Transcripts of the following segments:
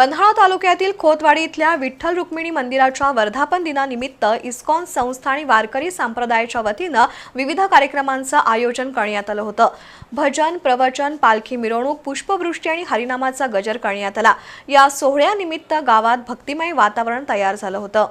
पन्हाळा तालुक्यातील खोतवाडी इथल्या विठ्ठल रुक्मिणी मंदिराच्या वर्धापन दिनानिमित्त इस्कॉन संस्था आणि वारकरी संप्रदायाच्या वतीनं विविध कार्यक्रमांचं आयोजन करण्यात आलं होतं. भजन प्रवचन पालखी मिरवणूक पुष्पवृष्टी आणि हरिनामाचा गजर करण्यात आला. या सोहळ्यानिमित्त गावात भक्तिमय वातावरण तयार झालं होतं.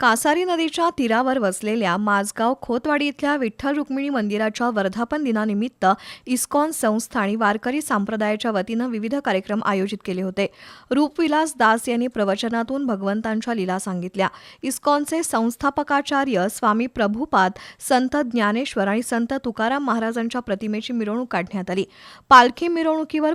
कासारी नदीच्या तीरावर वसलेल्या माझगाव खोतवाडी इथल्या विठ्ठल रुक्मिणी मंदिराच्या वर्धापन दिनानिमित्त इस्कॉन संस्था आणि वारकरी संप्रदायाच्या वतीनं विविध कार्यक्रम आयोजित केले होते. रूपविलास दास यांनी प्रवचनातून भगवंतांच्या लीला सांगितल्या. इस्कॉनचे संस्थापकाचार्य स्वामी प्रभुपाद संत ज्ञानेश्वर आणि संत तुकाराम महाराजांच्या प्रतिमेची मिरवणूक काढण्यात आली. पालखी मिरवणुकीवर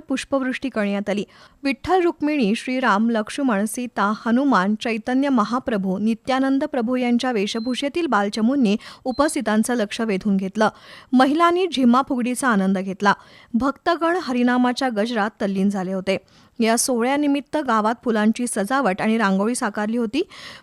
पुष्पवृष्टी करण्यात आली. विठ्ठल रुक्मिणी श्रीराम लक्ष्मण सीता हनुमान चैतन्य महाप्रभू नित्यानंद प्रभू यांच्या वेशभूषेतील बालचमूंनी उपस्थितांचं लक्ष वेधून घेतलं. महिलांनी झिम्मा फुगडीचा आनंद घेतला. भक्तगण हरिनामाच्या गजरात तल्लीन झाले होते. या सोहळ्यानिमित्त गावात फुलांची सजावट आणि रांगोळी साकारली होती.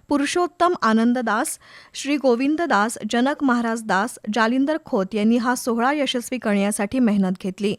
पुरुषोत्तम आनंददास श्री गोविंददास जनक महाराज दास जालिंदर खोत यांनी हा सोहळा यशस्वी करण्यासाठी मेहनत घेतली.